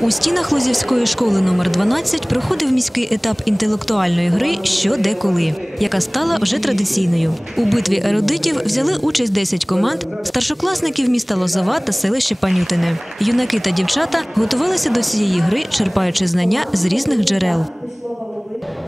У стінах Лозівської школи номер 12 проходив міський етап інтелектуальної гри Що де коли, яка стала вже традиційною. У битві ерудитів взяли участь 10 команд старшокласників міста Лозова та селище Панютине. Юнаки та дівчата готувалися до цієї гри, черпаючи знання з різних джерел.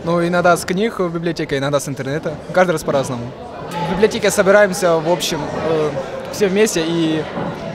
Ну, иногда с книг в библиотеке, иногда с интернета. Каждый раз по-разному. В библиотеке собираемся, в общем, э, все вместе и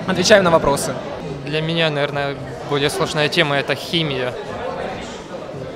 отвечаем на вопросы. Для меня, наверное, более сложная тема – это химия.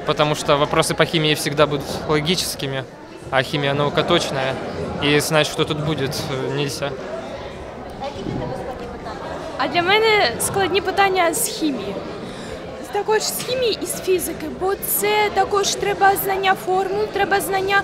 Потому что вопросы по химии всегда будут логическими, а химия наука точная. И знать, что тут будет, э, нельзя. А для мене складні питання з хімії. Також з хімії і з фізики, бо це також треба знання формул, треба знання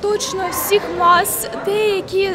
точно всіх мас, деякі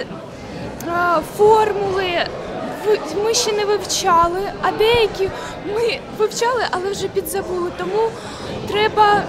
а, формули ви- Ми ще не вивчали, а деякі ми вивчали, але вже підзабули. Тому треба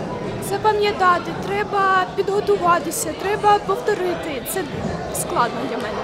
запам'ятати, треба підготуватися, треба повторити. Це складно для мене.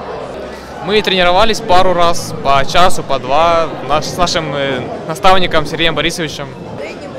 Мы тренировались пару раз, по часу, по два, наш, с нашим э, наставником Сергеем Борисовичем.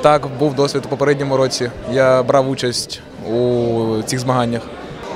Так, був досвід у попередньому році. Я брав участь у цих змаганнях.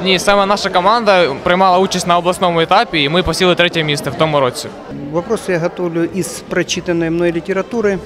Ні, саме наша команда приймала участь на обласному етапі, і ми посіли третє місце в тому році. Вопросы я готовлю из прочитанной мной литературы.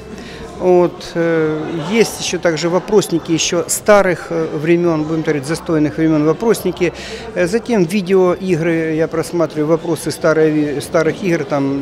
Вот, э, есть еще также вопросники еще старых э, времен, будем говорить, застойных времен вопросники. Э, Затем видеоигры, я просматриваю вопросы старые ви- старых игр, там,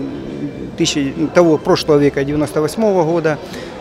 тысячи, того прошлого века, 98 года,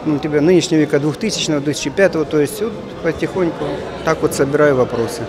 ну, тебя, нынешнего века, 2000 2005 то есть вот потихоньку так вот собираю вопросы.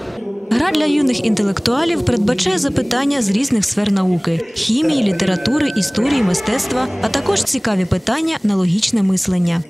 Гра для юних інтелектуалів передбачає запитання з різних сфер науки: хімії, літератури, історії, мистецтва, а також цікаві питання на логічне мислення.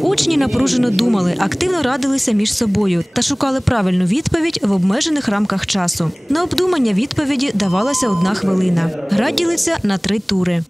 Учні напружено думали, активно радилися між собою та шукали правильну відповідь в обмежених рамках часу. На обдумання відповіді давалася одна хвилина. Гра ділиться на три тури.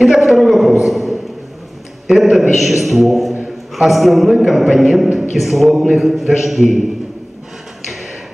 Итак, второй вопрос. Это вещество – основной компонент кислотных дождей.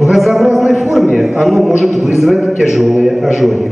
В газообразной форме оно может вызвать тяжелые ожоги.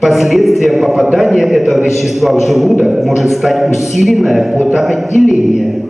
Последствием попадания этого вещества в желудок может стать усиленное потоотделение,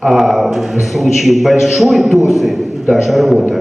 а в случае большой дозы даже рвота.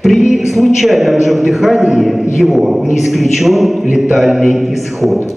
При случайном же вдыхании его не исключен летальный исход.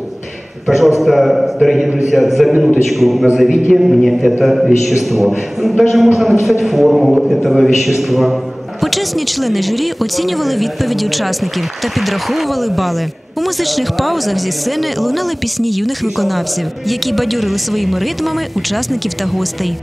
Пожалуйста, дорогие друзья, за минуточку назовите мне это вещество. Ну, Даже можно написать формулу этого вещества. Почесні члени журі оцінювали відповіді учасників та підраховували бали. У музичних паузах зі сцени лунали пісні юних виконавців, які бадьорили своїми ритмами учасників та гостей.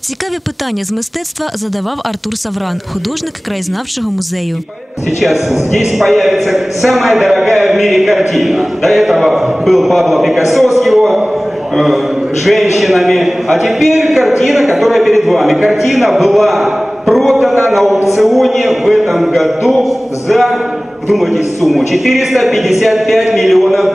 Цікаві питання з мистецтва задавав Артур Савран, художник краєзнавчого музею. Сейчас здесь появится самая дорогая в мире картина. До этого был Пабло Пикассо с его э, женщинами, а теперь картина, которая перед вами. Картина была продана на аукционе в этом году за, вдумайтесь, сумму 455 миллионов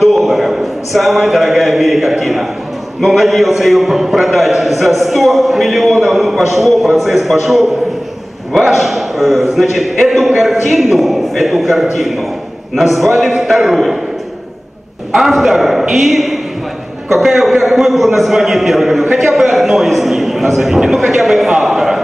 долларов. Самая дорогая в мире картина. Но надеялся ее пр- продать за 100 миллионов, ну пошло, процесс пошел. Э, значит, эту картину, эту картину назвали второй. Автор и какая, какое было название первой картины? Хотя бы одно из них назовите, ну хотя бы автора.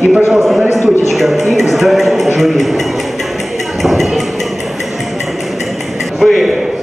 И, пожалуйста, на листочках и сдать жюри. Вы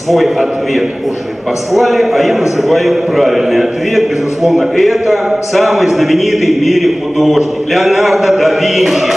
свой ответ уже послали, а я называю правильный ответ. Безусловно, это самый знаменитый в мире художник Леонардо да Винчи.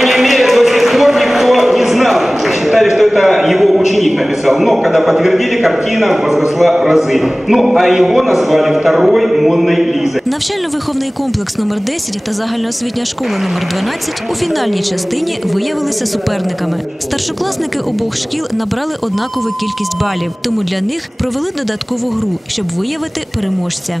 Ученик написал. Но когда подтвердили, картина возросла в разы. Ну, а его назвали второй Монной Лизой. Навчально-виховний комплекс номер 10 та загальноосвітня школа номер 12 у фінальній частині виявилися суперниками. Старшокласники обох шкіл набрали однакову кількість балів, тому для них провели додаткову гру, щоб виявити переможця.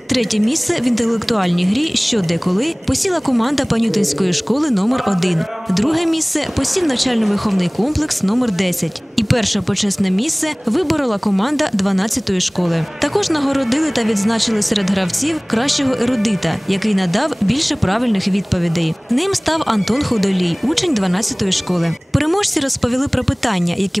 Третє місце в інтелектуальній грі Що де коли посіла команда Панютинської школи номер 1 Друге місце посів навчально-виховний комплекс номер 10 І перше почесне місце виборола команда 12-ї школи. Також нагородили та відзначили серед гравців кращого ерудита, який надав більше правильних відповідей. Ним став Антон Худолій, учень 12-ї школи. Переможці розповіли про питання, які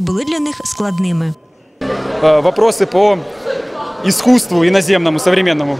були для них складними. Э, Вопросы по искусству иноземному, современному?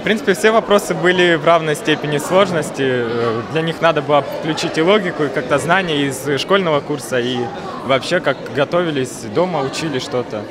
В принципе, все вопросы были в равной степени сложности. Э, Для них надо было включить и логику, и как-то знания из школьного курса, и вообще как готовились дома, учили что-то.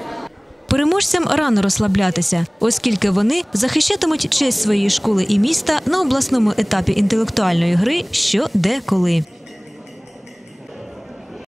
Переможцям рано розслаблятися, оскільки вони захищатимуть честь своєї школи і міста на обласному етапі інтелектуальної гри що де коли.